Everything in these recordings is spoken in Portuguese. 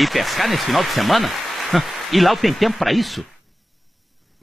E pescar nesse final de semana? E lá eu tenho tempo para isso?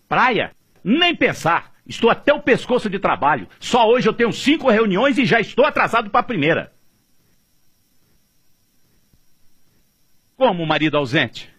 Praia? Nem pensar. Estou até o pescoço de trabalho. Só hoje eu tenho cinco reuniões e já estou atrasado para a primeira. Como marido ausente?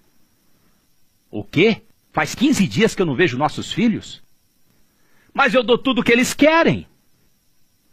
O quê? Faz 15 dias que eu não vejo nossos filhos? Mas eu dou tudo o que eles querem.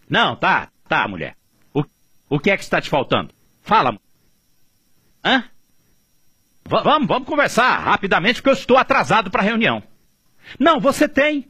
Não, tá, tá, mulher. O, o que é que está te faltando? Fala. Hã? Vamos, vamos conversar rapidamente porque eu estou atrasado para a reunião. Não, você tem.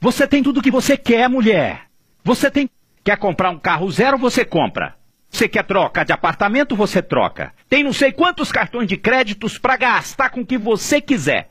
Você tem tudo o que você quer, mulher. Você tem. Quer comprar um carro zero, você compra. Você quer trocar de apartamento, você troca. Tem não sei quantos cartões de créditos para gastar com o que você quiser.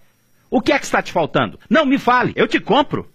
O que é que está te faltando? Não me fale, eu te compro.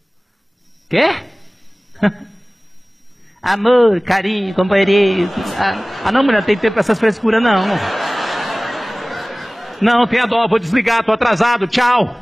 Quer? Amor, carinho, companheirismo. Ah, ah, não, mulher, tem tempo pra essas frescuras, não. Não, tenha dó, vou desligar, tô atrasado, tchau.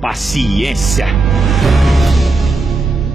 Paciência.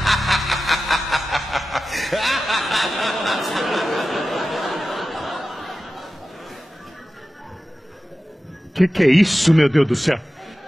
Que que é isso, meu Deus do céu?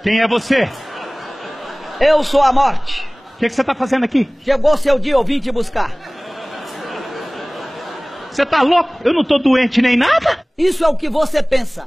Quem é você? Eu sou a morte. O que, que você tá fazendo aqui? Chegou seu dia, eu vim te buscar. Você tá louco? Eu não tô doente nem nada? Isso é o que você pensa.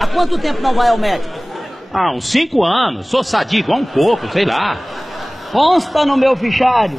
Há quanto tempo não vai ao médico? Ah, uns cinco anos. Sou sadio igual um coco, sei lá. Consta no meu fichário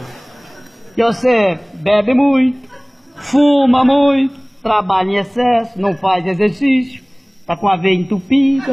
que você bebe muito, fuma muito, trabalha em excesso, não faz exercício, tá com a veia entupida,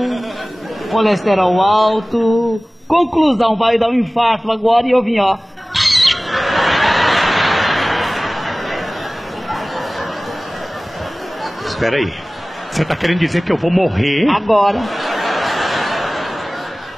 colesterol alto. Conclusão, vai dar um infarto agora e eu vim, ó. Espera aí. Você tá querendo dizer que eu vou morrer? Agora.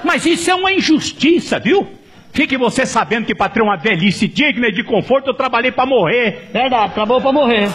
Mas isso é uma injustiça, viu? Fique você sabendo que para ter uma velhice digna e de conforto eu trabalhei para morrer. Verdade, acabou pra morrer.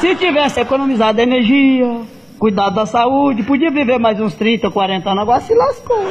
Se tivesse economizado energia, cuidado da saúde, podia viver mais uns 30, 40 anos, agora se lascou.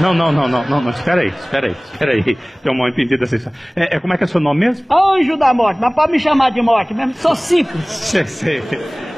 Não, não, não, não, não, não. Espera aí, espera aí, espera aí. Tem um mal entendido essa história. É, é, como é que é seu nome mesmo? Anjo da morte, mas pode me chamar de morte mesmo, sou simples. Sei, sei.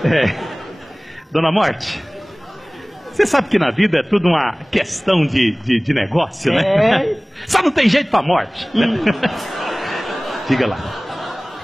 É. Dona Morte, você sabe que na vida é tudo uma questão de, de, de negócio, né? É. Só não tem jeito pra morte. né? Diga lá.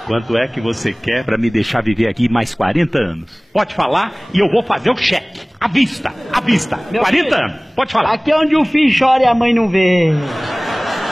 Quanto é que você quer Para me deixar viver aqui mais 40 anos. Pode falar e eu vou fazer o cheque. À vista, à vista. Meu 40 filho, anos. Pode falar. Aqui é onde o filho chora e a mãe não vê.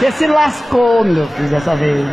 Você se lascou, meu filho, dessa vez.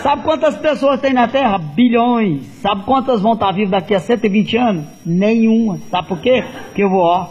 Sabe quantas pessoas tem na Terra? Bilhões. Sabe quantas vão estar vivas daqui a 120 anos? Nenhuma. Sabe por quê? Porque eu vou, ó.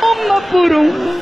Uma por uma.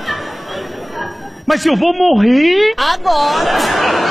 Mas eu vou morrer. Agora!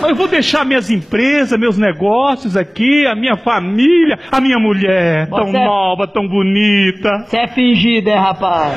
Mas eu vou deixar minhas empresas, meus negócios aqui, a minha família, a minha mulher, tão Você- nova, tão bonita. Você é fingido, hein, rapaz?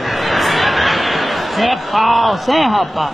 Você é falso, hein, rapaz?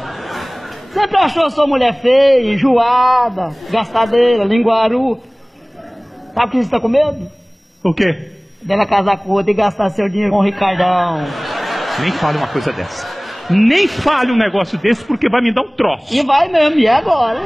Sempre achou sua mulher feia, enjoada, gastadeira, linguaru. Sabe o que você tá com medo? O quê? Dela casar com outro e gastar seu dinheiro com o Ricardão. Nem fale uma coisa dessa. Nem fale um negócio desse porque vai me dar um troço. E vai mesmo, e é agora?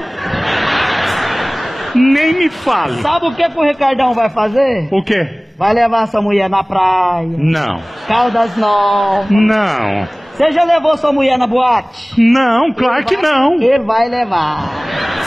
Nem me fale. Sabe o que, que o Ricardão vai fazer? O quê? Vai levar sua mulher na praia, Não. Caldas Novas. Não. Você já levou sua mulher na boate? Não, claro que não. Ele vai levar.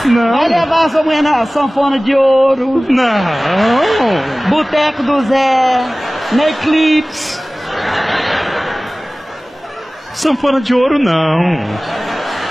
Vai Não. levar sua mulher na sanfona de ouro. Não. Boteco do Zé, na Eclipse. Sanfona de ouro, não.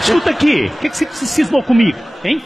Escuta aqui, o que, que você cismou comigo, hein?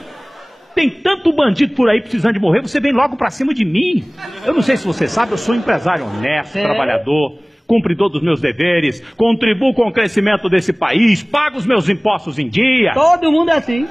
Tem tanto bandido por aí precisando de morrer, você vem logo pra cima de mim. Eu não sei se você sabe, eu sou um empresário honesto, É. trabalhador, cumpridor dos meus deveres, contribuo com o crescimento desse país, pago os meus impostos em dia, Todo mundo é assim.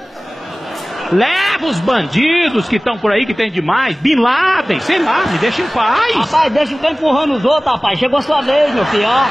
Leva os bandidos que estão por aí que tem demais. Bin Laden, sei lá, me deixa em paz. Rapaz, deixa eu ficar empurrando os outros, rapaz. Chegou sua vez, meu filho, ó.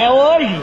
É hoje.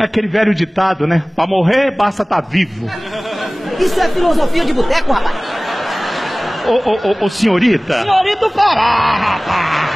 É aquele velho ditado, né? Pra morrer, basta estar vivo. Isso é filosofia de boteco, rapaz. Ô, ô, ô, ô, senhorita, Senhorita Pará, rapaz.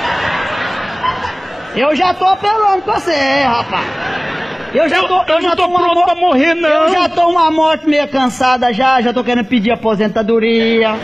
Eu já tô apelando com você, rapaz. Eu já tô, eu já não tô uma pronto pra morrer, não. Eu já tô uma morte meio cansada já, já tô querendo pedir aposentadoria.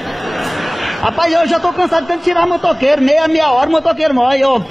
Rapaz, eu já tô cansado de tirar motoqueiro, meia, meia hora o motoqueiro morre, eu...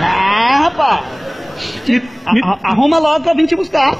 Ah, rapaz, Me- me- a- a- arruma logo eu vim te buscar.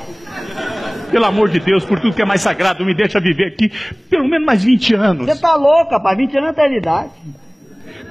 Pelo amor de Deus, por tudo que é mais sagrado, me deixa viver aqui pelo menos mais 20 anos. Você tá louco, rapaz, 20 anos é eternidade.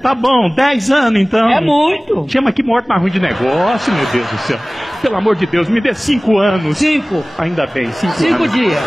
Tá bom, 10 anos então. É muito. Chama que morte mais ruim de negócio, meu Deus do céu. Pelo amor de Deus, me dê 5 anos. Cinco. Ainda bem, 5 Cinco anos. dias.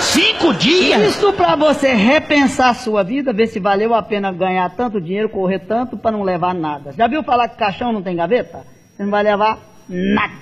Cinco dias? Isso pra você repensar a sua vida, ver se valeu a pena ganhar tanto dinheiro, correr tanto pra não levar nada. Já viu falar que caixão não tem gaveta? Você não vai levar nada.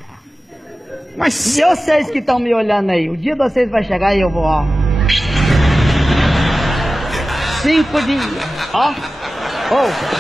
Mas E vocês que estão me olhando aí, o dia de vocês vai chegar e eu vou, ó. Cinco dias, ó. Oh.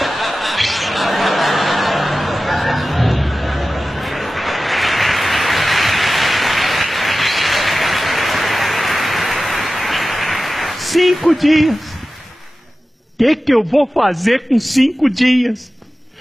cinco dias. O que, que eu vou fazer com cinco dias?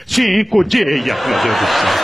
Cinco dias, meu Deus do céu.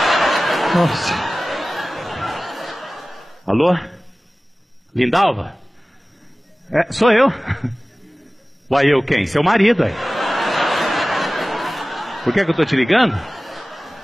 Nossa. Alô? Lindalva? É, sou eu. Uai, eu quem? Seu marido aí. Por que, que eu tô te ligando?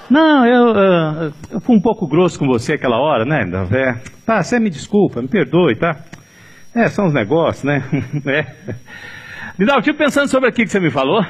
Não, eu, eu fui um pouco grosso com você aquela hora, né? É, tá, você me desculpa, me perdoe, tá? É, são os negócios, né? É. Lindalva, eu pensando sobre aquilo que você me falou.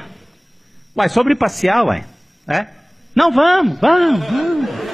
Uai, sobre passear, uai. É? Não, vamos, vamos, vamos.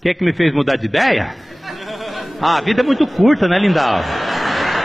O que é que me fez mudar de ideia? Ah, a vida é muito curta, né, Lindalva?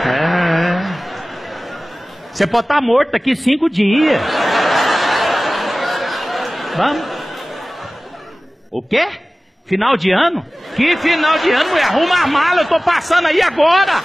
É. Você pode estar morto daqui cinco dias. Vamos. O quê? Final de ano? Que final de ano, mulher? Arruma a mala, eu tô passando aí agora.